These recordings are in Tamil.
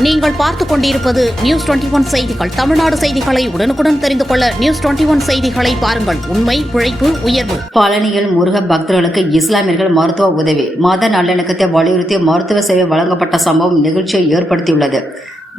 நீங்கள் பார்த்துக் கொண்டிருப்பது நியூஸ் டுவெண்டி ஒன் செய்திகள். தமிழ்நாடு செய்திகளை உடனுக்குடன் தெரிந்து கொள்ள நியூஸ் டுவெண்டி ஒன் செய்திகளை பாருங்கள். உண்மை உழைப்பு உயர்வு. பழனியில் முருக பக்தர்களுக்கு இஸ்லாமியர்கள் மருத்துவ உதவி. மத நல்லிணக்கத்தை வலியுறுத்தி மருத்துவ சேவை வழங்கப்பட்ட சம்பவம் நிகழ்ச்சியை ஏற்படுத்தியுள்ளது.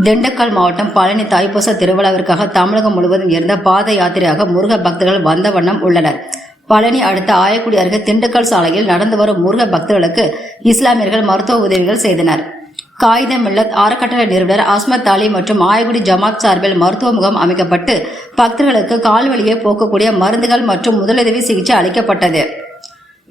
திண்டுக்கல் மாவட்டம் பழனி தாய்ப்பூச திருவிழாவிற்காக தமிழகம் முழுவதும் இருந்த பாத யாத்திரையாக முருக பக்தர்கள் வந்த வண்ணம் உள்ளனர். பழனி அடுத்த ஆயக்குடி அருகே திண்டுக்கல் சாலையில் நடந்து வரும் முருக பக்தர்களுக்கு இஸ்லாமியர்கள் மருத்துவ உதவிகள் செய்தனர். காகித மில்லத் அறக்கட்டளை நிறுவனர் அஸ்மத் அலி மற்றும் ஆயகுடி ஜமாத் சார்பில் மருத்துவ முகாம் அமைக்கப்பட்டு பக்தர்களுக்கு கால்வழியை போக்கக்கூடிய மருந்துகள் மற்றும் முதலுதவி சிகிச்சை அளிக்கப்பட்டது.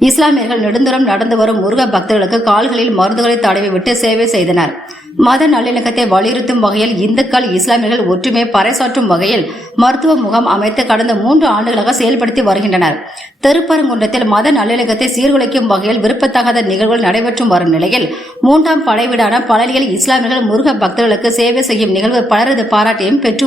இஸ்லாமியர்கள் நெடுந்தூரம் நடந்து வரும் முருக பக்தர்களுக்கு கால்களில் மருந்துகளை தடவி விட்டு சேவை செய்தனர். மத நல்லிணக்கத்தை வலியுறுத்தும் வகையில் இந்துக்கள் இஸ்லாமியர்கள் ஒற்றுமை பறைசாற்றும் வகையில் மருத்துவ முகாம் அமைத்து கடந்த மூன்று ஆண்டுகளாக செயல்படுத்தி வருகின்றனர். திருப்பரங்குன்றத்தில் மத நல்லிணக்கத்தை சீர்குலைக்கும் வகையில் விருப்பத்தகாத நிகழ்வுகள் நடைபெற்றும் வரும் நிலையில் மூன்றாம் படைவீடான பழனியில் இஸ்லாமியர்கள் முருக பக்தர்களுக்கு சேவை செய்யும் நிகழ்வு பலரது பாராட்டையும் பெற்று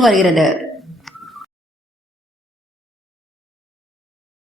வருகிறது.